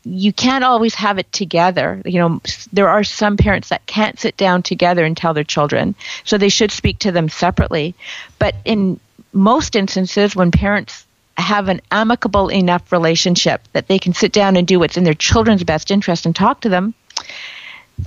you can't always have it together. You know, there are some parents that can't sit down together and tell their children, so they should speak to them separately. But in most instances, when parents have an amicable enough relationship that they can sit down and do what's in their children's best interest and talk to them,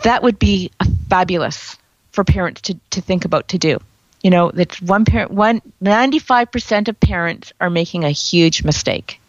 that would be fabulous for parents to, to think about to do. You know, that's one parent, one, 95% of parents are making a huge mistake.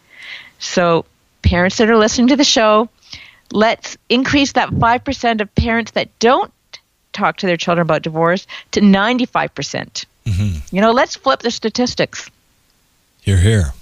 So, parents that are listening to the show, let's increase that 5% of parents that don't talk to their children about divorce to 95%. Percent mm hmm You know, let's flip the statistics. You're here.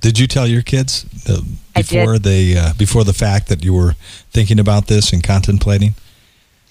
Did you tell your kids uh, before they uh, before the fact that you were thinking about this and contemplating?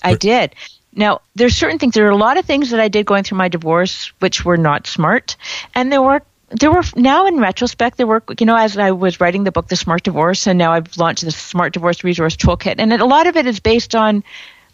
I or- did. Now, there's certain things. There are a lot of things that I did going through my divorce which were not smart, and there were there were now in retrospect there were you know as I was writing the book The Smart Divorce, and now I've launched the Smart Divorce Resource Toolkit, and a lot of it is based on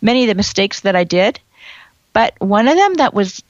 many of the mistakes that I did, but one of them that was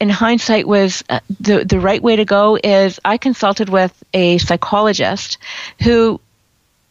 in hindsight was uh, the the right way to go is I consulted with a psychologist who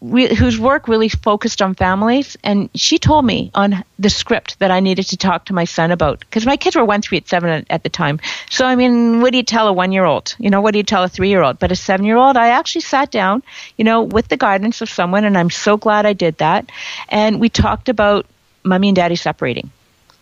re- whose work really focused on families, and she told me on the script that I needed to talk to my son about because my kids were one, three, and seven at, the time. So I mean, what do you tell a one-year-old? You know, what do you tell a three-year-old? But a seven-year-old, I actually sat down, you know, with the guidance of someone, and I'm so glad I did that. And we talked about mommy and daddy separating.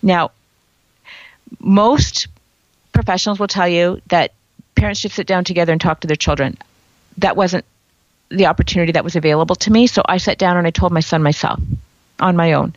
Now, most professionals will tell you that parents should sit down together and talk to their children. That wasn't the opportunity that was available to me. So I sat down and I told my son myself on my own.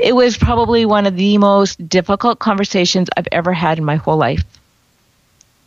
It was probably one of the most difficult conversations I've ever had in my whole life.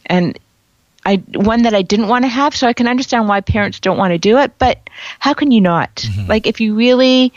And I one that I didn't want to have, so I can understand why parents don't want to do it, but how can you not? Mm-hmm. Like if you really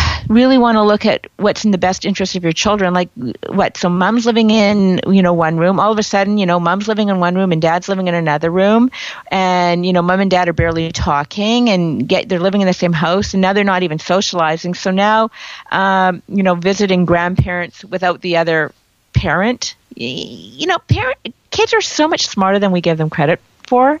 really want to look at what's in the best interest of your children. Like what? So mom's living in you know one room. All of a sudden you know mom's living in one room and dad's living in another room. And you know mom and dad are barely talking and get they're living in the same house and now they're not even socializing. So now um, you know visiting grandparents without the other parent you know parent kids are so much smarter than we give them credit for.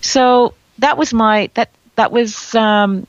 So that was my that that was um,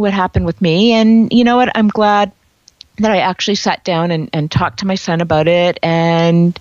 what happened with me. And you know what? I'm glad that I actually sat down and, and talked to my son about it. And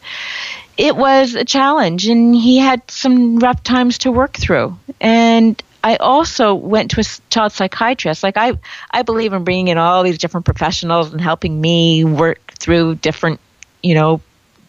it was a challenge, and he had some rough times to work through. And I also went to a child psychiatrist. Like I, I believe in bringing in all these different professionals and helping me work through different, you know,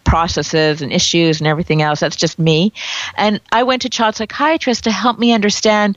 processes and issues and everything else. That's just me. And I went to child psychiatrist to help me understand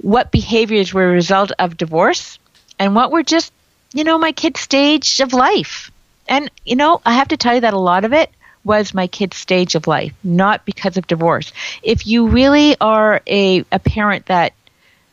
what behaviors were a result of divorce and what were just, you know, my kid's stage of life. And, you know, I have to tell you that a lot of it was my kid's stage of life, not because of divorce. If you really are a, a parent that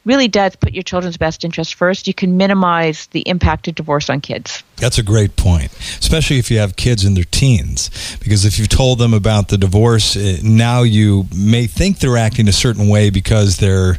really does put your children's best interest first, you can minimize the impact of divorce on kids. That's a great point, especially if you have kids in their teens. Because if you've told them about the divorce, eh, now you may think they're acting a certain way because they're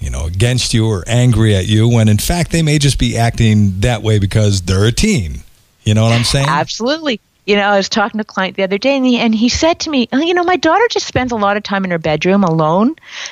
you know against you or angry at you when in fact they may just be acting that way because they're a teen you know what i'm saying absolutely you know, I was talking to a client the other day, and he, and he said to me, oh, you know, my daughter just spends a lot of time in her bedroom alone.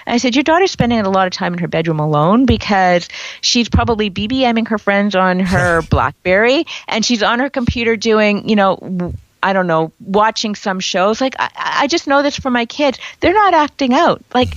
And I said, your daughter's spending a lot of time in her bedroom alone because she's probably BBMing her friends on her BlackBerry, and she's on her computer doing, you know, I don't know, watching some shows. Like, I, I just know this for my kids. They're not acting out. Like,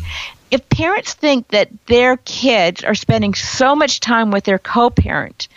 if parents think that their kids are spending so much time with their co parent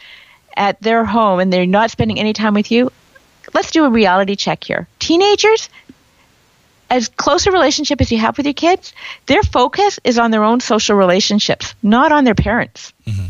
at their home and they're not spending any time with you, let's do a reality check here. Teenagers, as close a relationship as you have with your kids, their focus is on their own social relationships, not on their parents. Mm-hmm.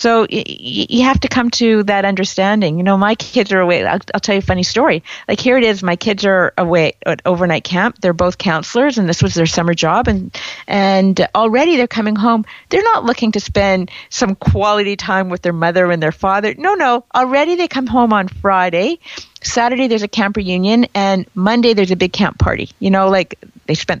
So you have to come to that understanding. You know, my kids are away. I'll, I'll, tell you a funny story. Like here it is. My kids are away at overnight camp. They're both counselors, and this was their summer job. And and already they're coming home. They're not looking to spend some quality time with their mother and their father. No, no. Already they come home on Friday. Saturday there's a camp reunion, and Monday there's a big camp party. You know, like they spent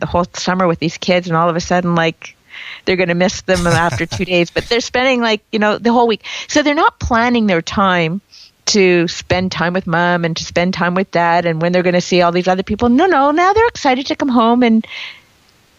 the whole summer with these kids, and all of a sudden, like they're going to miss them after two days, but they're spending like, you know, the whole week. So they're not planning their time to spend time with mom and to spend time with dad and when they're going to see all these other people. No, no, now they're excited to come home and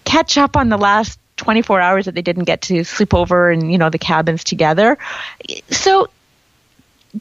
catch up on the last 24 hours that they didn't get to sleep over and, you know, the cabins together. So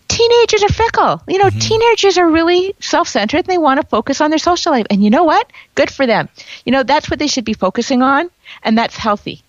teenagers are fickle. You know, mm-hmm. teenagers are really self centered and they want to focus on their social life. And you know what? Good for them. You know, that's what they should be focusing on, and that's healthy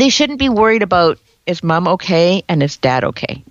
they shouldn't be worried about is mom okay and is dad okay.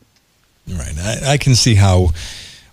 Right. I, I can see how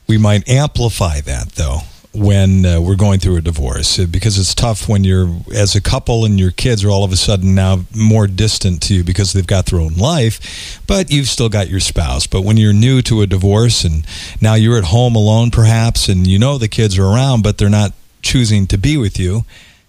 we might amplify that though when uh, we're going through a divorce uh, because it's tough when you're as a couple and your kids are all of a sudden now more distant to you because they've got their own life but you've still got your spouse but when you're new to a divorce and now you're at home alone perhaps and you know the kids are around but they're not choosing to be with you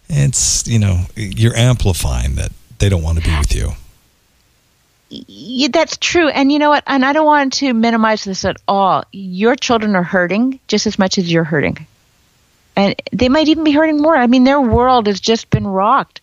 it's you know you're amplifying that they don't want to be with you. Yeah, that's true. And you know what? And I don't want to minimize this at all. Your children are hurting just as much as you're hurting. And they might even be hurting more. I mean, their world has just been rocked.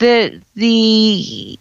The the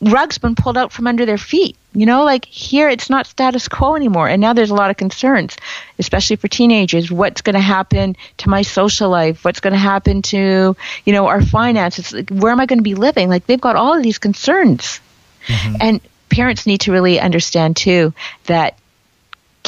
rug's been pulled out from under their feet. You know, like here it's not status quo anymore. And now there's a lot of concerns, especially for teenagers. What's going to happen to my social life? What's going to happen to, you know, our finances? Like, where am I going to be living? Like they've got all of these concerns. Mm-hmm. And parents need to really understand too that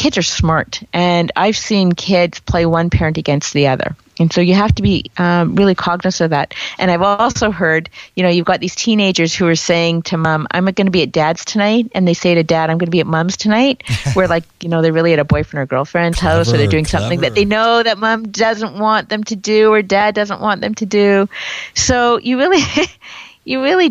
kids are smart. And I've seen kids play one parent against the other. And so you have to be um, really cognizant of that. And I've also heard, you know, you've got these teenagers who are saying to mom, I'm going to be at dad's tonight. And they say to dad, I'm going to be at mom's tonight. where, like, you know, they're really at a boyfriend or girlfriend's clever, house or they're doing clever. something that they know that mom doesn't want them to do or dad doesn't want them to do. So you really, you really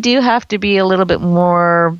do have to be a little bit more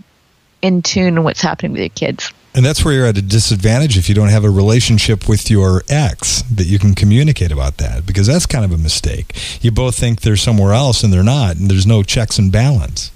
in tune with what's happening with your kids. And that's where you're at a disadvantage if you don't have a relationship with your ex that you can communicate about that, because that's kind of a mistake. You both think they're somewhere else and they're not, and there's no checks and balance.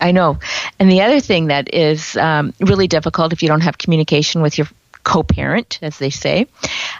I know. And the other thing that is um, really difficult if you don't have communication with your co parent, as they say,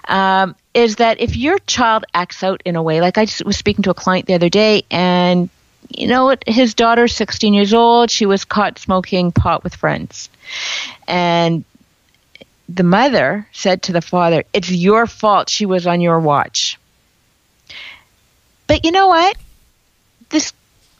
um, is that if your child acts out in a way, like I was speaking to a client the other day, and you know what? His daughter's 16 years old. She was caught smoking pot with friends. And the mother said to the father, It's your fault she was on your watch. But you know what? This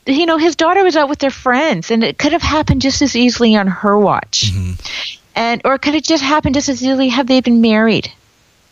you know, his daughter was out with their friends and it could have happened just as easily on her watch. Mm-hmm. And or could it just happen just as easily have they been married?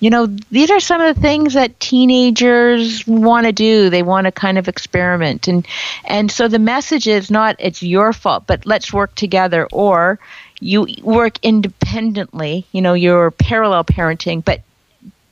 You know, these are some of the things that teenagers want to do. They want to kind of experiment. And, and so the message is not it's your fault, but let's work together or you work independently, you know, you're parallel parenting, but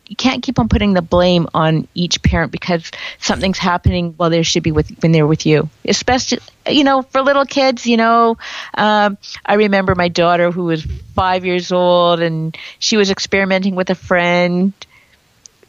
you can't keep on putting the blame on each parent because something's happening while they should be with when they're with you. Especially, you know, for little kids. You know, um, I remember my daughter who was five years old and she was experimenting with a friend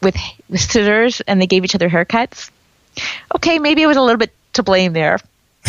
with, with scissors, and they gave each other haircuts. Okay, maybe it was a little bit to blame there,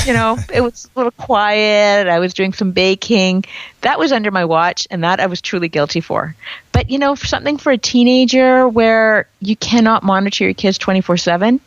You know, it was a little quiet. I was doing some baking. That was under my watch, and that I was truly guilty for. But, you know, for something for a teenager where you cannot monitor your kids 24 7,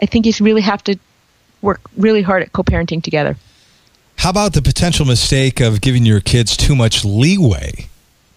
I think you really have to work really hard at co parenting together. How about the potential mistake of giving your kids too much leeway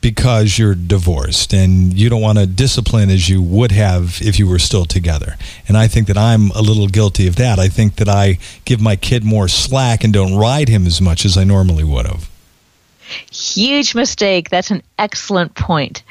because you're divorced and you don't want to discipline as you would have if you were still together. And I think that I'm a little guilty of that. I think that I give my kid more slack and don't ride him as much as I normally would have. Huge mistake. That's an excellent point.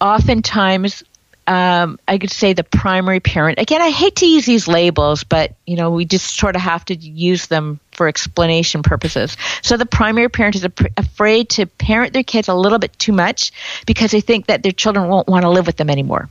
Oftentimes, um, I could say the primary parent. Again, I hate to use these labels, but you know we just sort of have to use them for explanation purposes. So the primary parent is afraid to parent their kids a little bit too much because they think that their children won't want to live with them anymore.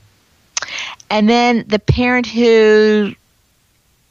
And then the parent who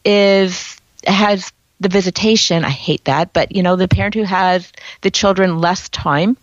is has the visitation, I hate that, but you know the parent who has the children less time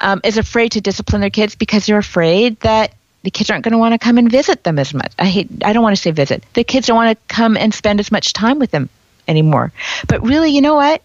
um, is afraid to discipline their kids because they're afraid that the kids aren't going to want to come and visit them as much. I hate I don't want to say visit. The kids don't want to come and spend as much time with them anymore. But really, you know what?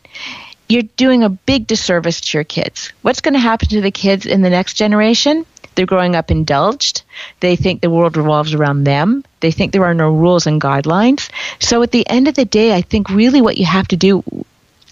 You're doing a big disservice to your kids. What's going to happen to the kids in the next generation? They're growing up indulged. They think the world revolves around them. They think there are no rules and guidelines. So at the end of the day, I think really what you have to do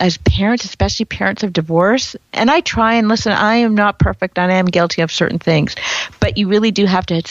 as parents, especially parents of divorce, and I try and listen, I am not perfect. I am guilty of certain things, but you really do have to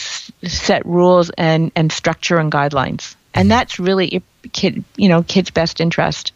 set rules and, and structure and guidelines. And that's really your kid, you know, kids' best interest.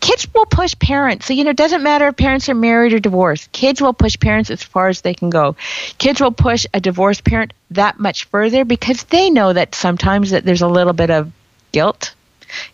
Kids will push parents. So, you know, it doesn't matter if parents are married or divorced. Kids will push parents as far as they can go. Kids will push a divorced parent that much further because they know that sometimes that there's a little bit of guilt.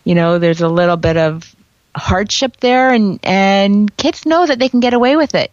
You know, there's a little bit of hardship there and and kids know that they can get away with it.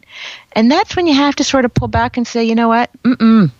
And that's when you have to sort of pull back and say you know what? Mm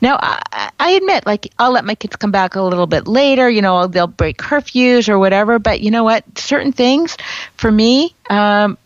now I, I admit like i'll let my kids come back a little bit later you know they'll break curfews or whatever but you know what? Certain things for me um,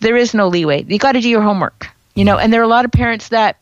there is no leeway. You got to do your homework you know? And there are a lot of parents that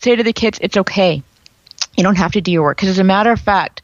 say to the kids it's okay. You don't have to do your work. Because as a matter of fact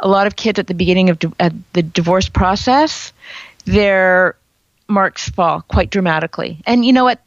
a lot of kids at the beginning of di- the divorce process, their marks fall quite dramatically. And you know what?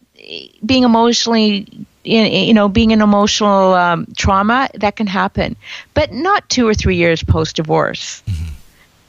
Being emotionally, you know, being an emotional um, trauma, that can happen, but not two or three years post divorce. Mm-hmm.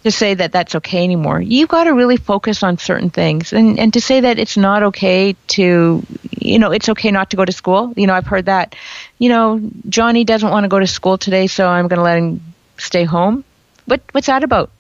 To say that that's okay anymore, you've got to really focus on certain things, and and to say that it's not okay to, you know, it's okay not to go to school. You know, I've heard that. You know, Johnny doesn't want to go to school today, so I'm going to let him stay home what what's that about?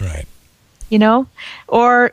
Right. You know, or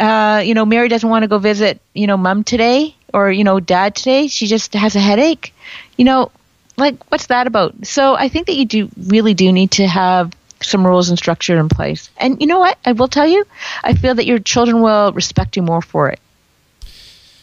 uh, you know, Mary doesn't want to go visit, you know, mom today or, you know, dad today. She just has a headache. You know, like what's that about? So I think that you do really do need to have some rules and structure in place. And you know what? I will tell you, I feel that your children will respect you more for it.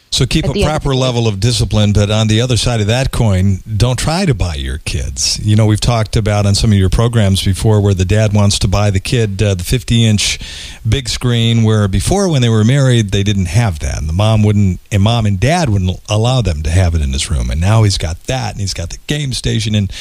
So keep a proper level of discipline, but on the other side of that coin, don't try to buy your kids. You know, we've talked about on some of your programs before where the dad wants to buy the kid uh, the 50 inch big screen, where before when they were married, they didn't have that. And the mom wouldn't, and mom and dad wouldn't allow them to have it in his room. And now he's got that, and he's got the game station. And,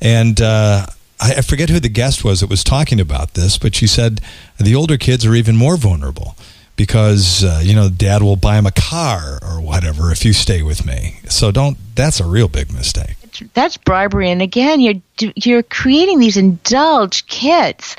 and, uh, I forget who the guest was that was talking about this, but she said the older kids are even more vulnerable because uh, you know dad will buy him a car or whatever if you stay with me. So don't that's a real big mistake. That's bribery. And again you're you're creating these indulged kids.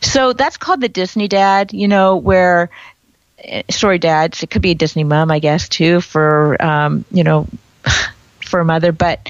So that's called the disney dad you know where eh, sorry dads it could be a disney mom i guess too for um, you know for a mother. But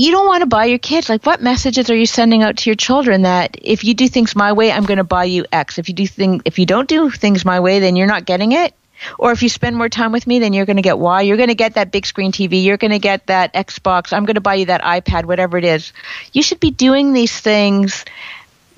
you don't want to buy your kids. Like, what messages are you sending out to your children that if you do things my way, I'm going to buy you X. If you do thing, if you don't do things my way, then you're not getting it. Or if you spend more time with me, then you're going to get Y. You're going to get that big screen TV. You're going to get that Xbox. I'm going to buy you that iPad, whatever it is. You should be doing these things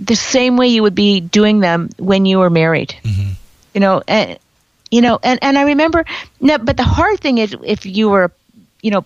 the same way you would be doing them when you were married. Mm-hmm. You know, and you know, and and I remember. No, but the hard thing is if you were, you know,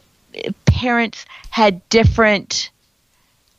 parents had different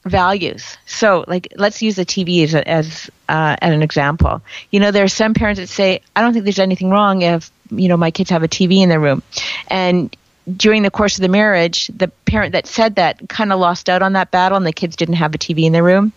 values. So, like, let's use the TV as as, uh, as an example. You know, there are some parents that say, "I don't think there's anything wrong if you know my kids have a TV in their room," and during the course of the marriage, the parent that said that kind of lost out on that battle, and the kids didn't have a TV in their room.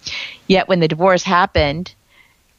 Yet, when the divorce happened,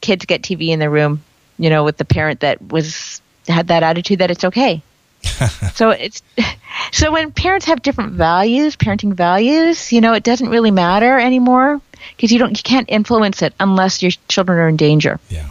kids get TV in their room, you know, with the parent that was had that attitude that it's okay. so it's so when parents have different values, parenting values, you know, it doesn't really matter anymore because you don't you can't influence it unless your children are in danger. Yeah.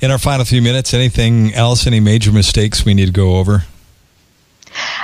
In our final few minutes, anything else? Any major mistakes we need to go over?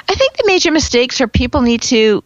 I think the major mistakes are people need to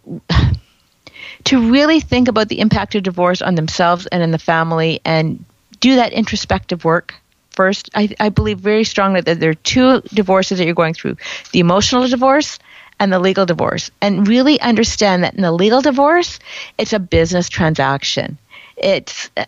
to really think about the impact of divorce on themselves and in the family and do that introspective work first. I, I believe very strongly that there are two divorces that you're going through the emotional divorce and the legal divorce. And really understand that in the legal divorce, it's a business transaction. It's uh,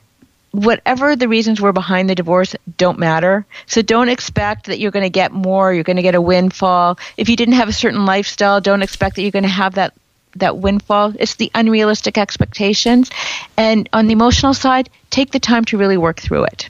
whatever the reasons were behind the divorce don't matter. So don't expect that you're going to get more, you're going to get a windfall. If you didn't have a certain lifestyle, don't expect that you're going to have that that windfall. It's the unrealistic expectations. And on the emotional side, take the time to really work through it.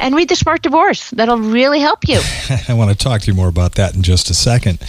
And read The Smart Divorce. That'll really help you. I want to talk to you more about that in just a second.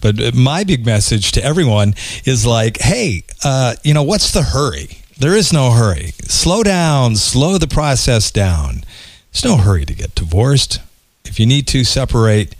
But uh, my big message to everyone is like, hey, uh, you know, what's the hurry? There is no hurry. Slow down, slow the process down. There's no hurry to get divorced. If you need to separate,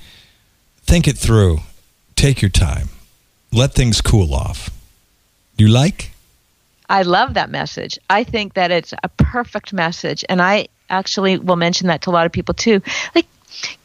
think it through. Take your time. Let things cool off. You like? I love that message. I think that it's a perfect message, and I actually will mention that to a lot of people too. Like,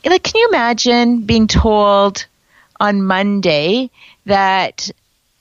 like, can you imagine being told on Monday that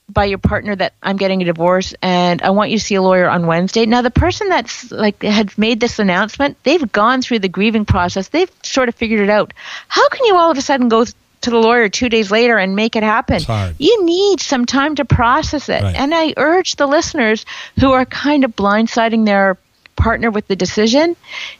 by your partner that I'm getting a divorce and I want you to see a lawyer on Wednesday. Now the person that's like had made this announcement, they've gone through the grieving process. They've sort of figured it out. How can you all of a sudden go to the lawyer two days later and make it happen. You need some time to process it. Right. And I urge the listeners who are kind of blindsiding their partner with the decision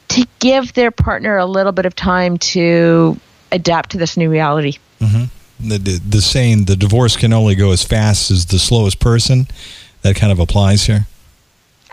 to give their partner a little bit of time to adapt to this new reality. Mm-hmm. The, the, the saying, the divorce can only go as fast as the slowest person, that kind of applies here?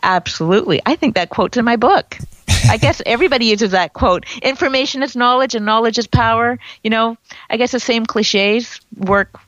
Absolutely. I think that quote's in my book. I guess everybody uses that quote. Information is knowledge and knowledge is power. You know, I guess the same cliches work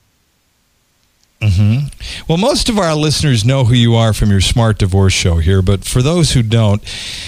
Mm-hmm. Well, most of our listeners know who you are from your Smart Divorce show here, but for those who don't,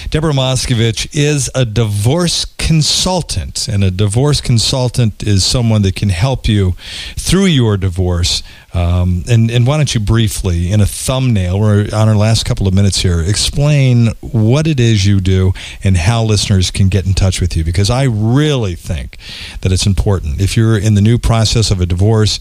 Deborah Moskovitch is a divorce consultant, and a divorce consultant is someone that can help you through your divorce. Um, and, and why don't you briefly, in a thumbnail, we're on our last couple of minutes here, explain what it is you do and how listeners can get in touch with you? Because I really think that it's important. If you're in the new process of a divorce,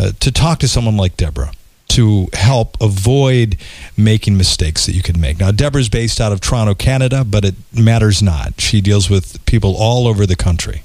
uh, to talk to someone like Deborah to help avoid making mistakes that you could make. Now, Deborah's based out of Toronto, Canada, but it matters not. She deals with people all over the country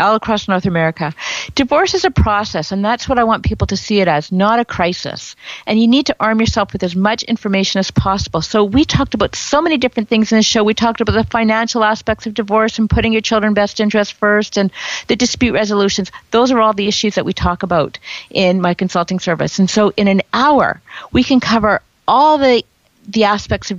all across North America. Divorce is a process, and that's what I want people to see it as, not a crisis. And you need to arm yourself with as much information as possible. So we talked about so many different things in the show. We talked about the financial aspects of divorce and putting your children best interest first and the dispute resolutions. Those are all the issues that we talk about in my consulting service. And so in an hour, we can cover all the the aspects of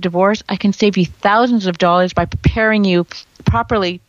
divorce. I can save you thousands of dollars by preparing you properly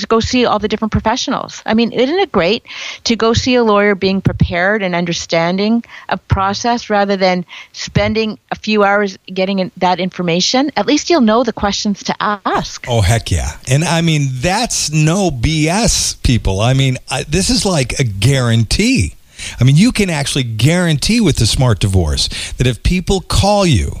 to go see all the different professionals. I mean, isn't it great to go see a lawyer being prepared and understanding a process rather than spending a few hours getting that information? At least you'll know the questions to ask. Oh, heck yeah. And I mean, that's no BS, people. I mean, I, this is like a guarantee. I mean, you can actually guarantee with the smart divorce that if people call you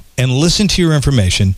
and listen to your information,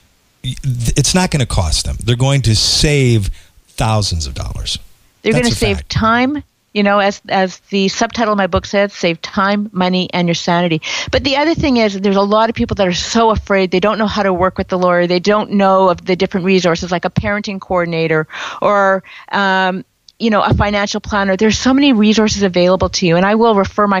it's not going to cost them. They're going to save thousands of dollars. They're going to save fact. time. You know, as as the subtitle of my book says, save time, money, and your sanity. But the other thing is, there's a lot of people that are so afraid they don't know how to work with the lawyer. They don't know of the different resources, like a parenting coordinator or um, you know, a financial planner. There's so many resources available to you, and I will refer my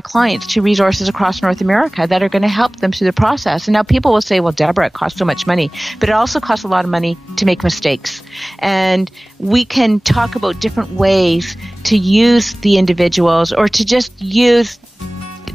clients to resources across North America that are going to help them through the process. And now people will say, "Well, Deborah, it costs so much money," but it also costs a lot of money to make mistakes. And we can talk about different ways to use the individuals or to just use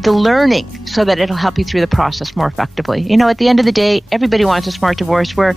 the learning so that it'll help you through the process more effectively. You know, at the end of the day, everybody wants a smart divorce where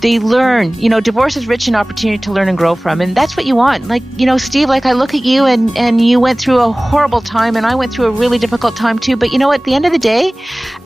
they learn. You know, divorce is rich in opportunity to learn and grow from, and that's what you want. Like, you know, Steve, like I look at you and and you went through a horrible time, and I went through a really difficult time too. But you know, at the end of the day,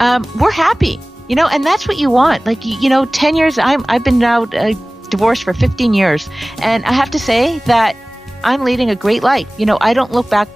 um, we're happy. You know, and that's what you want. Like, you know, ten years. I'm I've been out. Uh, divorced for 15 years. And I have to say that I'm leading a great life. You know, I don't look back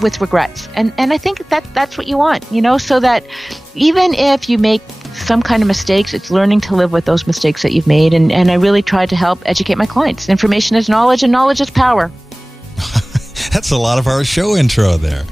with regrets. And and I think that that's what you want, you know, so that even if you make some kind of mistakes, it's learning to live with those mistakes that you've made. And, and I really try to help educate my clients. Information is knowledge, and knowledge is power. That's a lot of our show intro there.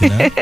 You know?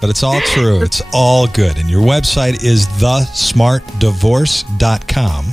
but it's all true. It's all good. And your website is thesmartdivorce.com.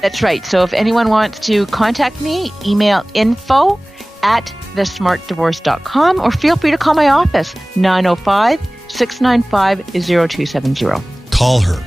That's right. So if anyone wants to contact me, email info at thesmartdivorce.com or feel free to call my office, 905 695 0270. Call her.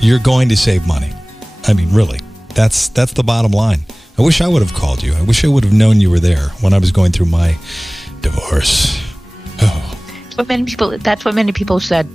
You're going to save money. I mean, really. That's that's the bottom line. I wish I would have called you. I wish I would have known you were there when I was going through my divorce. Oh. What many people that's what many people said.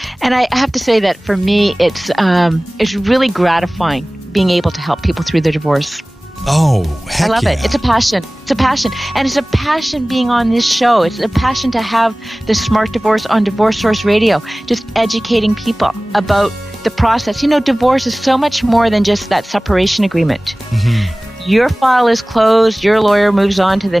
And I have to say that for me it's um, it's really gratifying being able to help people through their divorce. Oh, I love yeah. it. It's a passion. It's a passion. And it's a passion being on this show. It's a passion to have the Smart Divorce on Divorce Source Radio, just educating people about the process. You know, divorce is so much more than just that separation agreement. Mm-hmm. Your file is closed, your lawyer moves on to the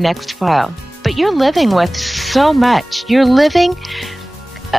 next file. But you're living with so much. You're living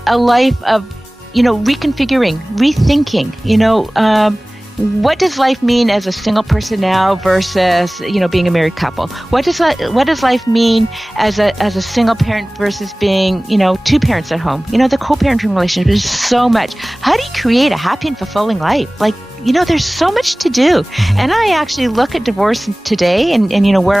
a life of, you know, reconfiguring, rethinking, you know, um, what does life mean as a single person now versus you know being a married couple? What does what does life mean as a as a single parent versus being you know two parents at home? You know the co-parenting relationship is so much. How do you create a happy and fulfilling life? Like you know there's so much to do. Mm-hmm. and i actually look at divorce today and, and you know where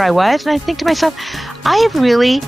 i was and i think to myself i have really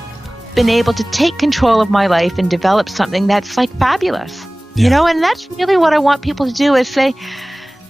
been able to take control of my life and develop something that's like fabulous. Yeah. you know and that's really what i want people to do is say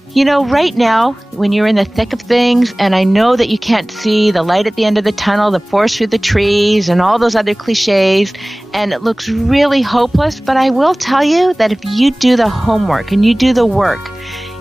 you know, right now, when you're in the thick of things, and I know that you can't see the light at the end of the tunnel, the forest through the trees, and all those other cliches, and it looks really hopeless, but I will tell you that if you do the homework and you do the work,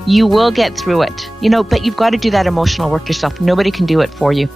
you will get through it. You know, but you've got to do that emotional work yourself. Nobody can do it for you.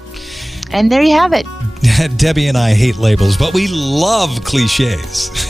And there you have it. Debbie and I hate labels, but we love cliches.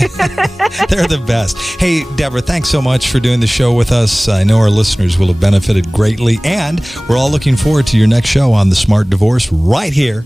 They're the best. Hey, Deborah, thanks so much for doing the show with us. I know our listeners will have benefited greatly, and we're all looking forward to your next show on the Smart Divorce right here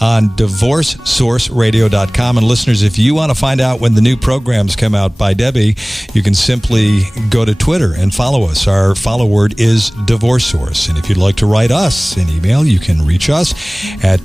on divorcesourceradio.com. And listeners, if you want to find out when the new programs come out by Debbie, you can simply go to Twitter and follow us. Our follow word is Divorce Source. And if you'd like to write us an email, you can reach us at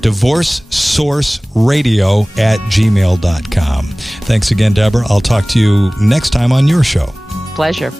divorcesourceradio at gmail.com. Thanks again, Deborah. I'll talk to you next time on your show. Pleasure.